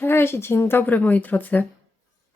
Cześć, dzień dobry moi drodzy.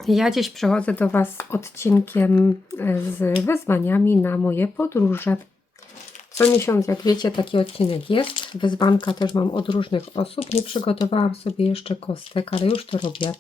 Ja dziś przychodzę do Was z odcinkiem e, z wyzwaniami na moje podróże. Co miesiąc, jak wiecie, taki odcinek jest. Wyzwanka też mam od różnych osób. Nie przygotowałam sobie jeszcze kostek, ale już to robię.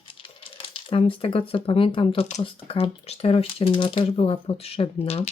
Tam z tego co pamiętam, to kostka czterościenna też była potrzebna.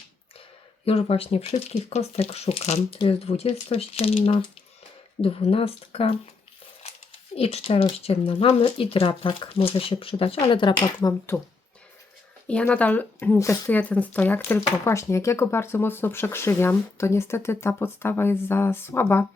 Już właśnie wszystkich kostek szukam. Tu jest dwudziestościenna, dwunastka, i czterościenna mamy i drapak może się przydać, ale drapak mam tu. Ja nadal testuję ten stojak, tylko właśnie jak ja go bardzo mocno przekrzywiam, to niestety ta podstawa jest za słaba,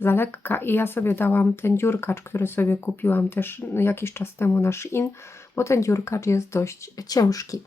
za lekka i ja sobie dałam ten dziurkacz, który sobie kupiłam też jakiś czas temu na Shein, bo ten dziurkacz jest dość ciężki.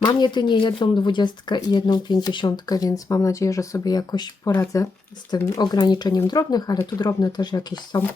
Mam jedynie jedną dwudziestkę i jedną pięćdziesiątkę, więc mam nadzieję, że sobie jakoś poradzę z tym ograniczeniem drobnych, ale tu drobne też jakieś są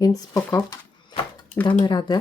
więc spoko, damy radę.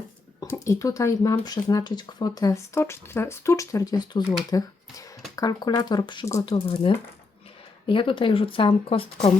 I tutaj mam przeznaczyć kwotę 100, 140 zł. Kalkulator przygotowany. Ja tutaj rzucałam kostką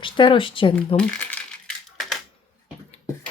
czterościenną.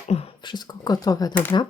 O, wszystko gotowe, dobra.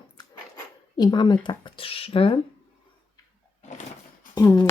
I mamy tak, trzy.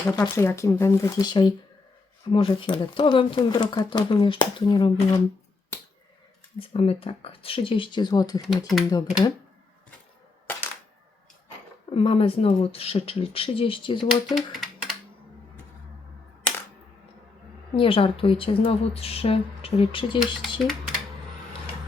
Zobaczę, jakim będę dzisiaj. A może fioletowym, tym brokatowym. Jeszcze tu nie robiłam. Więc mamy tak, 30 zł na dzień dobry. Mamy znowu 3, czyli 30 zł. Nie żartujcie, znowu 3, czyli 30.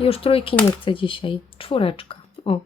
Już trójki nie chcę dzisiaj. Czwóreczka. O.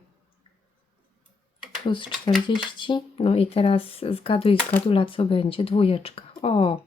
Plus 40. No i teraz zgaduj, zgadula, co będzie. Dwójeczka. O.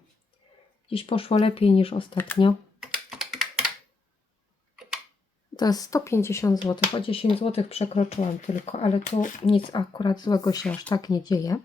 Dziś poszło lepiej niż ostatnio. To jest 150 zł. O 10 zł przekroczyłam tylko, ale tu nic akurat złego się aż tak nie dzieje.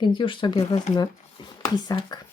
Więc już sobie wezmę pisak.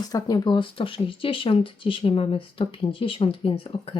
Ostatnio było 160, dzisiaj mamy 150, więc ok.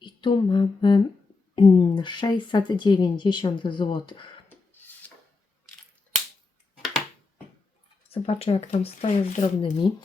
I tu mamy 690 zł. Zobaczę, jak tam stoję z drobnymi.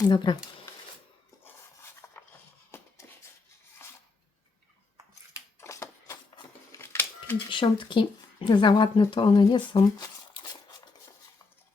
Dobra. Pięćdziesiątki za ładne to one nie są,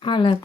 ale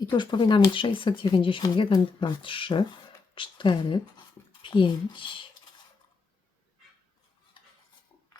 i tu już powinna mieć 691, 2, 3, 4, 5,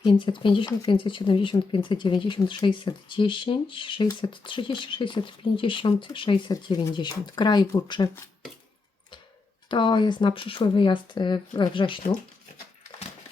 550, 570, 590, 610, 630, 650, 690. Kraj buczy. To jest na przyszły wyjazd y, we wrześniu.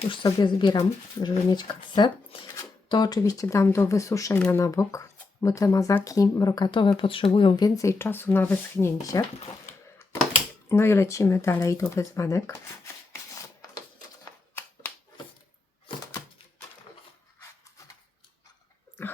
Już sobie zbieram, żeby mieć kasę. To oczywiście dam do wysuszenia na bok, bo te mazaki brokatowe potrzebują więcej czasu na wyschnięcie. No i lecimy dalej do wyzwanek.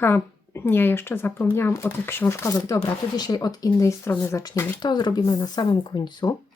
Aha, nie, jeszcze zapomniałam o tych książkowych. Dobra, to dzisiaj od innej strony zaczniemy. To zrobimy na samym końcu.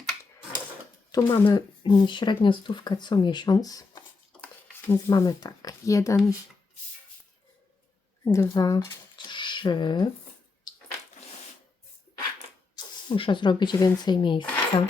Tu mamy mm, średnią stówkę co miesiąc. Więc mamy tak, jeden, dwa, trzy. Muszę zrobić więcej miejsca.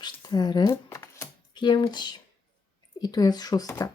Cztery, pięć i tu jest szósta.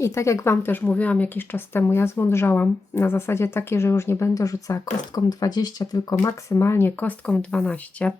I tak jak Wam też mówiłam jakiś czas temu, ja zmądrzałam na zasadzie takiej, że już nie będę rzucała kostką 20, tylko maksymalnie kostką 12,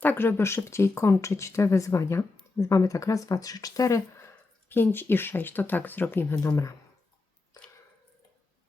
tak żeby szybciej kończyć te wyzwania. Więc mamy tak raz, dwa, trzy, cztery, pięć i sześć. To tak zrobimy, dobra.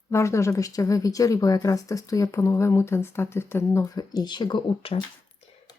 Ważne, żebyście Wy widzieli, bo ja teraz testuję po nowemu ten statyw, ten nowy i się go uczę.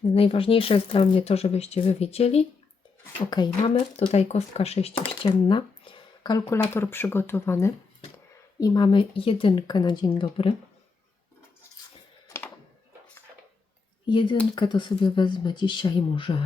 Najważniejsze jest dla mnie to, żebyście Wy wiedzieli. Ok, mamy tutaj kostka sześciościenna kalkulator przygotowany i mamy jedynkę na dzień dobry. Jedynkę to sobie wezmę dzisiaj może.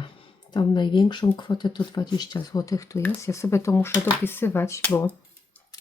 Tą największą kwotę to 20 zł tu jest. Ja sobie to muszę dopisywać, bo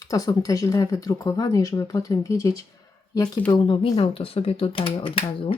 to są te źle wydrukowane i żeby potem wiedzieć jaki był nominał, to sobie dodaję od razu.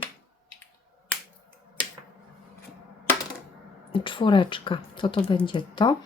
czwóreczka, to to będzie to.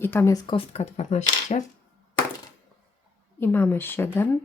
I tam jest kostka 12. I mamy 7.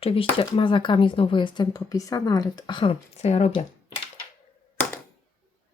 Oczywiście mazakami znowu jestem popisana, ale to, aha, co ja robię?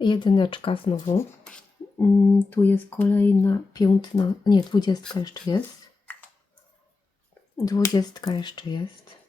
Jedyneczka znowu. Mm, Tu jest kolejna piątna, nie, dwudziestka jeszcze jest. Dwudziestka jeszcze jest.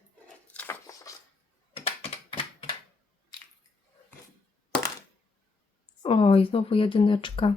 Oj, znowu jedyneczka.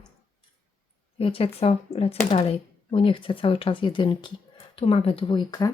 Wiecie co? Lecę dalej, bo nie chcę cały czas jedynki. Tu mamy dwójkę.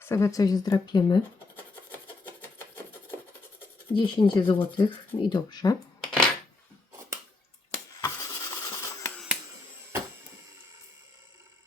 Sobie coś zdrapiemy. 10 zł i dobrze.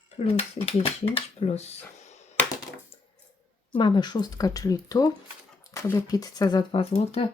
Plus 10 plus. Mamy szóstkę, czyli tu. Sobie pizzę za 2 zł.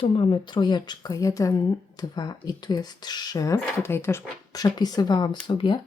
Tu mamy trójeczkę, 1, 2 i tu jest 3. Tutaj też przepisywałam sobie.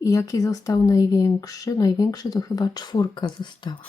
I jaki został największy? Największy to chyba czwórka została.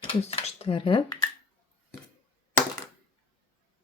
Tu jest 4.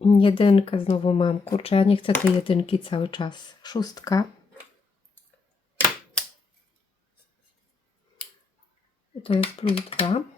Jedynkę znowu mam. Kurczę, ja nie chcę tej jedynki cały czas. Szóstka. To jest plus 2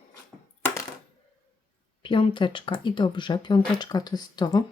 piąteczka i dobrze, piąteczka to jest to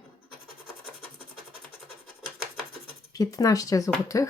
15 zł.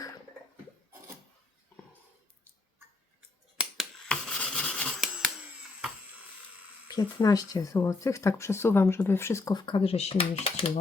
Piętnaście złotych. Tak przesuwam, żeby wszystko w kadrze się mieściło.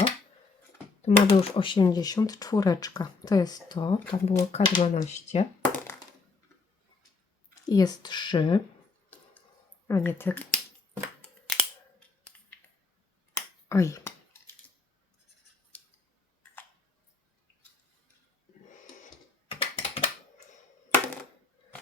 Tu mamy już 80, czwóreczka. To jest to. Tam było K12. I Jest 3. A nie te Oj.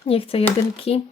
Nie chcę jedynki.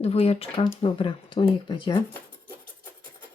Dwójeczka. Dobra, tu niech będzie.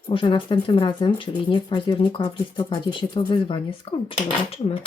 Może następnym razem, czyli nie w październiku, a w listopadzie się to wyzwanie skończy. Zobaczymy.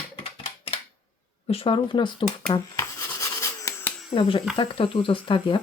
Wyszła równa stówka. Dobrze, i tak to tu zostawię.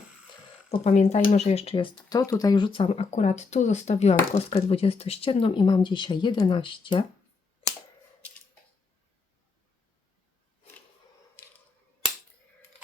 Bo pamiętajmy, że jeszcze jest to. Tutaj rzucam akurat, tu zostawiłam kostkę 20-ścienną i mam dzisiaj 11.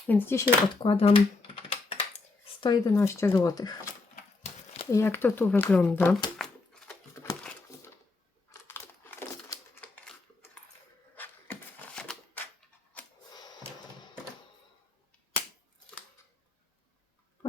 Więc dzisiaj odkładam 111 zł. I jak to tu wygląda?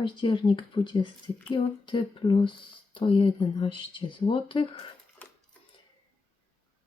Październik 25 plus 111 zł.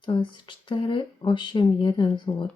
To jest 481 zł.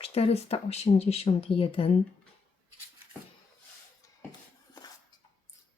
Czterysta osiemdziesiąt jeden.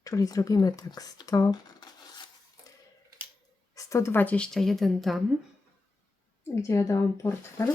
Czyli zrobimy tak 100 121 dam. Gdzie ja dałam portfel?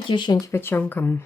I 10 wyciągam.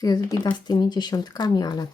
Tu jest bida z tymi dziesiątkami, ale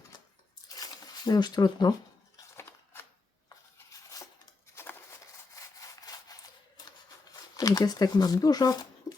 no już trudno. Dwudziestek mam dużo,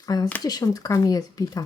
a z dziesiątkami jest bida.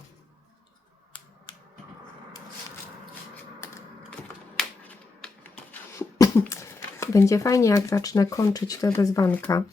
Będzie fajnie, jak zacznę kończyć te wyzwanka.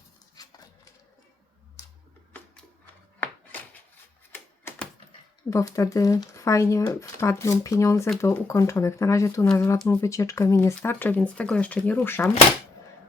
Bo wtedy fajnie wpadną pieniądze do ukończonych. Na razie tu na żadną wycieczkę mi nie starczy, więc tego jeszcze nie ruszam.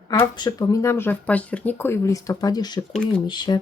A przypominam, że w październiku i w listopadzie szykuje mi się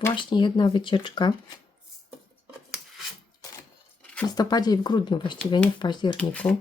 właśnie jedna wycieczka. W listopadzie i w grudniu właściwie, nie w październiku.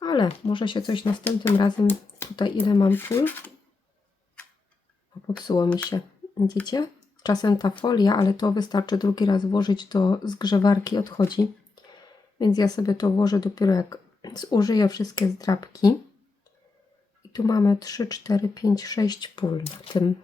Ale może się coś następnym razem... Tutaj ile mam pól? Popsuło mi się. Widzicie? Czasem ta folia, ale to wystarczy drugi raz włożyć do zgrzewarki, odchodzi. Więc ja sobie to włożę dopiero jak zużyję wszystkie zdrabki. I tu mamy 3, 4, 5, 6 pól na tym.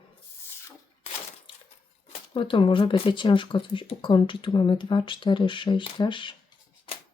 No to może będzie ciężko coś ukończyć. Tu mamy 2, 4, 6 też.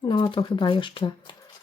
No to chyba jeszcze,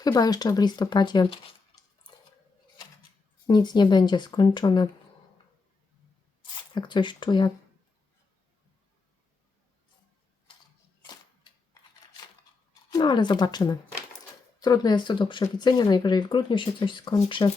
chyba jeszcze w listopadzie nic nie będzie skończone. Tak coś czuję. Ale zobaczymy. Trudno jest to do przewidzenia. Najwyżej w grudniu się coś skończy.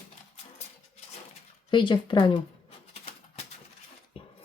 Wyjdzie w praniu.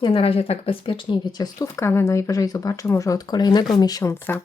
Ja na razie tak bezpiecznie, wiecie, stówka, ale najwyżej zobaczę może od kolejnego miesiąca.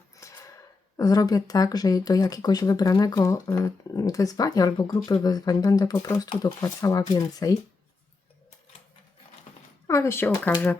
Zrobię tak, że do jakiegoś wybranego y, wyzwania albo grupy wyzwań będę po prostu dopłacała więcej. Ale się okaże.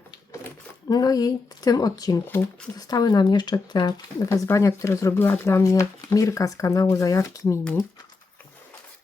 No i w tym odcinku zostały nam jeszcze te wyzwania, które zrobiła dla mnie Mirka z kanału Zajawki Mini.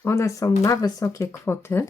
One są na wysokie kwoty.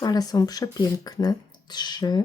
Ale są przepiękne. Trzy,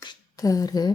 cztery,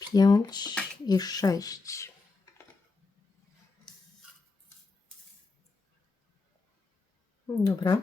pięć i sześć. Dobra.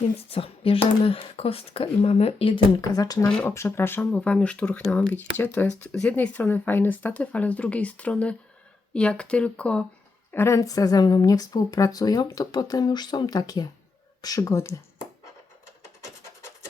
Więc co? Bierzemy kostkę i mamy jedynkę. Zaczynamy, o przepraszam, bo Wam już turchnęłam, widzicie? To jest z jednej strony fajny statyw, ale z drugiej strony jak tylko ręce ze mną nie współpracują, to potem już są takie przygody.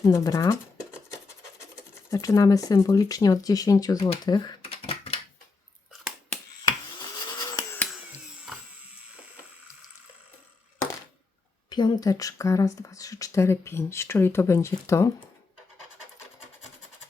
Dobra. Zaczynamy symbolicznie od 10 zł. Piąteczka, raz, dwa, trzy, cztery, pięć, czyli to będzie to.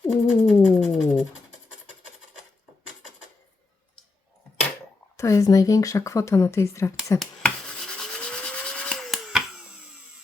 Uuu. To jest największa kwota na tej zdrabce.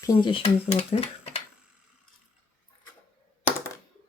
50 zł.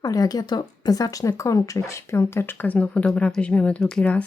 Ale jak ja to zacznę kończyć, piąteczkę znowu, dobra, weźmiemy drugi raz.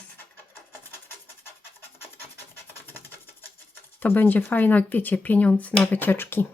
To będzie fajne, jak wiecie, pieniądz na wycieczki.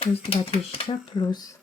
Plus 20, plus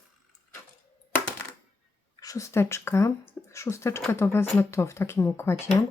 szósteczka. Szósteczkę to wezmę to w takim układzie.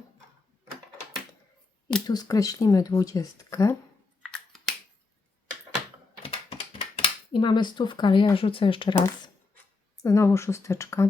I tu skreślimy dwudziestkę. I mamy stówkę, ale ja rzucę jeszcze raz. Znowu szósteczka.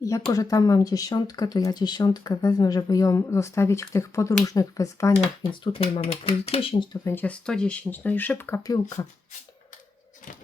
Jako, że tam mam dziesiątkę, to ja dziesiątkę wezmę, żeby ją zostawić w tych podróżnych wezwaniach, więc tutaj mamy plus 10, to będzie 110. No i szybka piłka.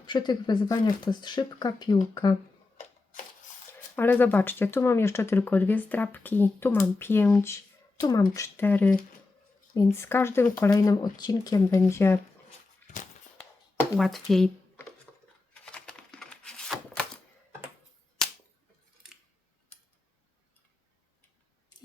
Przy tych wyzwaniach to jest szybka piłka. Ale zobaczcie, tu mam jeszcze tylko dwie zdrabki, tu mam pięć, tu mam cztery, więc z każdym kolejnym odcinkiem będzie łatwiej.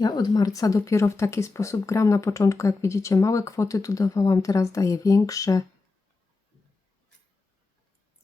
Ja od marca dopiero w taki sposób gram. Na początku, jak widzicie, małe kwoty tu dawałam, teraz daję większe.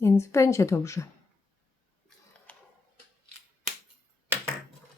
Więc będzie dobrze.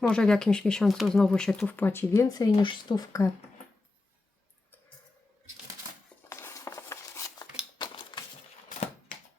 Może w jakimś miesiącu znowu się tu wpłaci więcej niż stówkę.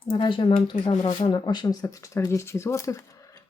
Na razie mam tu zamrożone 840 zł.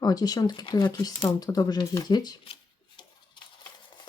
O, dziesiątki tu jakieś są, to dobrze wiedzieć.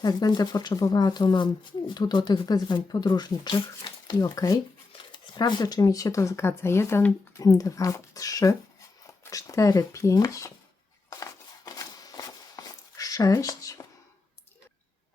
Jak będę potrzebowała, to mam tu do tych wyzwań podróżniczych i ok. Sprawdzę, czy mi się to zgadza. 1, 2, 3, 4, 5, 6.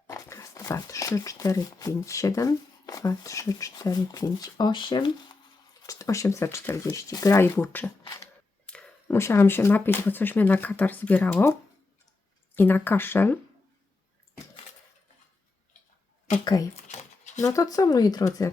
Raz, 2, 3, 4, 5, 7, 2, 3, 4, 5, 8. 840. Gra i buczy. Musiałam się napić, bo coś mnie na katar zbierało. I na kaszel. Ok. No to co, moi drodzy?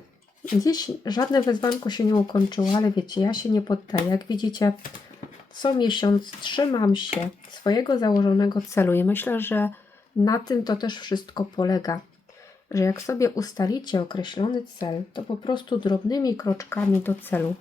Dziś żadne wezwanko się nie ukończyło, ale wiecie, ja się nie poddaję. Jak widzicie, co miesiąc trzymam się swojego założonego celu i myślę, że na tym to też wszystko polega. Że jak sobie ustalicie określony cel, to po prostu drobnymi kroczkami do celu.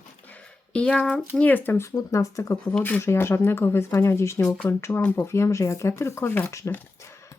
I ja nie jestem smutna z tego powodu, że ja żadnego wyzwania dziś nie ukończyłam, bo wiem, że jak ja tylko zacznę,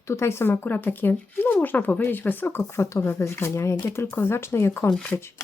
Tutaj są akurat takie, no można powiedzieć, wysokokwotowe wyzwania. Jak ja tylko zacznę je kończyć,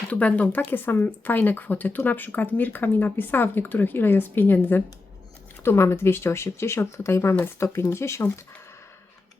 to tu będą takie same fajne kwoty. Tu na przykład Mirka mi napisała w niektórych, ile jest pieniędzy. Tu mamy 280, tutaj mamy 150.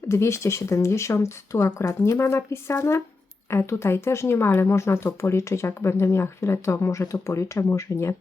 270. Tu akurat nie ma napisane. E, tutaj też nie ma, ale można to policzyć. Jak będę miała chwilę, to może to policzę, może nie.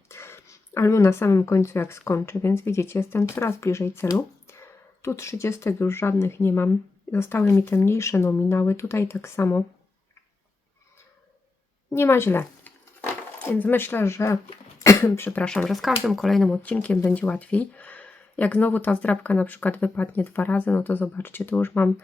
Albo na samym końcu, jak skończę. Więc widzicie, jestem coraz bliżej celu. Tu 30 już żadnych nie mam. Zostały mi te mniejsze nominały. Tutaj tak samo. Nie ma źle. Więc myślę, że przepraszam, że z każdym kolejnym odcinkiem będzie łatwiej. Jak znowu ta zdrabka na przykład wypadnie dwa razy, no to zobaczcie, tu już mam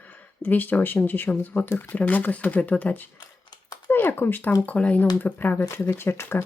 280 zł, które mogę sobie dodać na jakąś tam kolejną wyprawę czy wycieczkę.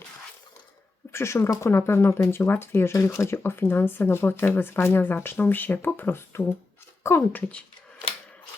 W przyszłym roku na pewno będzie łatwiej, jeżeli chodzi o finanse, no bo te wyzwania zaczną się po prostu kończyć.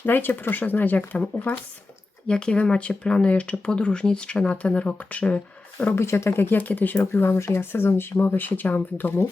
Dajcie proszę znać, jak tam u Was. Jakie Wy macie plany jeszcze podróżnicze na ten rok? Czy robicie tak, jak ja kiedyś robiłam, że ja sezon zimowy siedziałam w domu?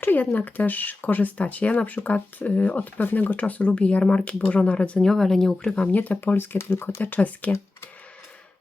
Czy jednak też korzystacie? Ja na przykład y, od pewnego czasu lubię jarmarki bożonarodzeniowe, ale nie ukrywam, nie te polskie, tylko te czeskie.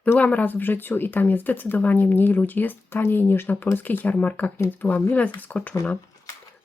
Byłam raz w życiu i tam jest zdecydowanie mniej ludzi. Jest taniej niż na polskich jarmarkach, więc byłam mile zaskoczona.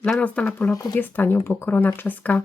Dla nas, dla Polaków jest tanio, bo korona czeska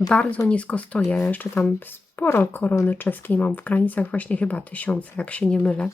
bardzo nisko stoi. Ja jeszcze tam sporo korony czeskiej mam w granicach właśnie chyba tysiąca, jak się nie mylę.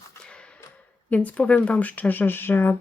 Więc powiem Wam szczerze, że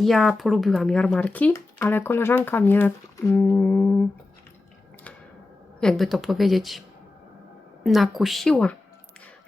ja polubiłam jarmarki, ale koleżanka mnie, mm, jakby to powiedzieć, nakusiła,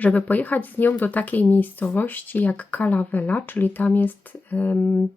żeby pojechać z nią do takiej miejscowości jak Kalawela, czyli tam jest em,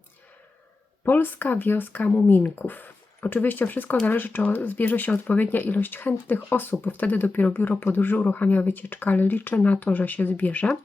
polska wioska muminków. Oczywiście wszystko zależy, czy zbierze się odpowiednia ilość chętnych osób, bo wtedy dopiero biuro podróży uruchamia wycieczkę, ale liczę na to, że się zbierze.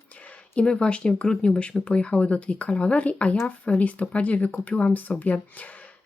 I my właśnie w grudniu byśmy pojechały do tej Kalawerii, a ja w listopadzie wykupiłam sobie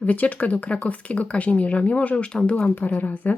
wycieczkę do krakowskiego Kazimierza. Mimo, że już tam byłam parę razy,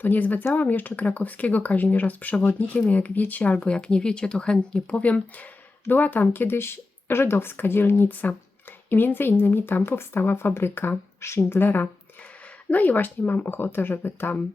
to nie zwiedzałam jeszcze krakowskiego Kazimierza z przewodnikiem. Jak wiecie albo jak nie wiecie, to chętnie powiem. Była tam kiedyś żydowska dzielnica i między innymi tam powstała fabryka Schindlera. No i właśnie mam ochotę, żeby tam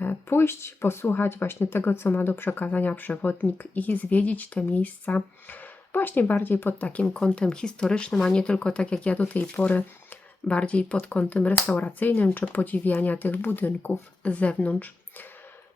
e, pójść, posłuchać właśnie tego, co ma do przekazania przewodnik i zwiedzić te miejsca właśnie bardziej pod takim kątem historycznym, a nie tylko tak jak ja do tej pory, bardziej pod kątem restauracyjnym czy podziwiania tych budynków z zewnątrz.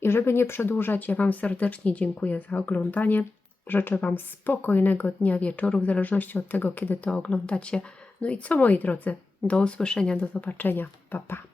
I żeby nie przedłużać, ja Wam serdecznie dziękuję za oglądanie. Życzę Wam spokojnego dnia, wieczoru, w zależności od tego, kiedy to oglądacie. No i co moi drodzy, do usłyszenia, do zobaczenia. Pa, pa.